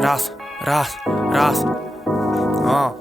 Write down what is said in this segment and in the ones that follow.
Raz, raz, raz. O.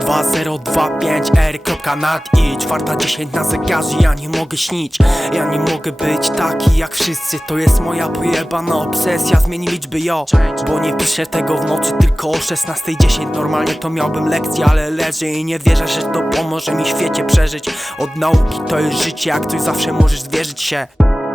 2025R. nad i czwarta 10 na zegarze Ja nie mogę śnić, ja nie mogę być taki jak wszyscy To jest moja pojebana obsesja, zmieni liczby jo Bo nie piszę tego w nocy, tylko o 16.10 Normalnie to miałbym lekcję, ale leżę i nie wierzę, że to pomoże mi świecie przeżyć Od nauki to jest życie, jak coś zawsze możesz zwierzyć się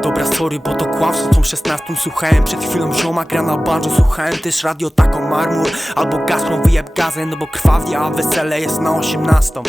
Dobra, sorry, bo to kłamstwo tą 16 słuchałem Przed chwilą zioma gra na banjo. Słuchałem też radio taką marmur Albo Gazprom wyjeb gazę, no bo krwawi A wesele jest na 18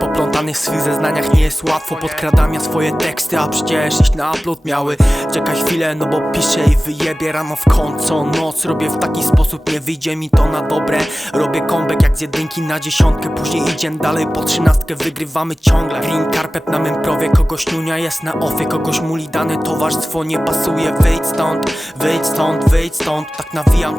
Poplątanych w swych zeznaniach nie jest łatwo. Podkradam ja swoje teksty, a przecież iść na upload miały Czekaj chwilę, no bo piszę i wyjebie rano w końcu Noc. Robię w taki sposób, nie wyjdzie mi to na dobre. Robię comeback jak z jedynki na dziesiątkę Później idziemy dalej po trzynastkę, wygrywamy ciągle. Green carpet na mym prowie, kogoś nunia jest na ofie. Kogoś muli dane towarzystwo nie pasuje. Wyjdź stąd, wyjdź stąd, wyjdź stąd. Tak nawijam,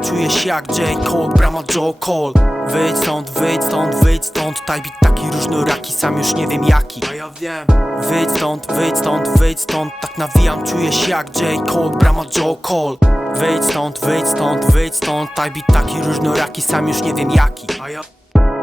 czuję się jak J. Cole, brama Joe Cole Wyjdź stąd, wyjdź stąd, wyjdź stąd. Type taki różnoraki, sam już nie wiem jaki. A ja wiem. Wyjdź stąd, wyjdź stąd, wyjdź stąd. Tak nawijam, czuję się jak J. Cole, brama Joe Cole. Wyjdź stąd, wyjdź stąd, wyjdź stąd. Type taki różnoraki, sam już nie wiem jaki. A ja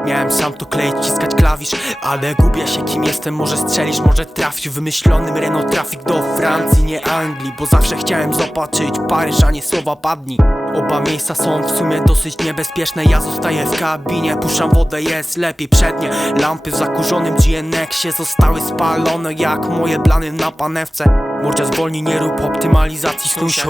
Miałem sam to kleić, ciskać klawisz Ale gubię się kim jestem, może strzelisz, może trafisz. Wymyślonym Renault Traffic do Francji, nie Anglii. Bo zawsze chciałem zobaczyć Paryż, a nie słowa padni Oba miejsca są w sumie dosyć niebezpieczne. Ja zostaję w kabinie, puszczam wodę, jest lepiej przednie. Lampy w zakurzonym GNX-ie zostały spalone Jak moje plany na panewce. Mordzia zwolnij, nie rób optymalizacji. Snuj się,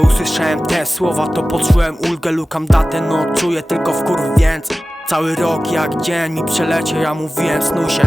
usłyszałem te słowa, to poczułem ulgę. Lukam datę, no czuję tylko w kurw więc Cały rok jak dzień mi przelecie, ja mówiłem snuj się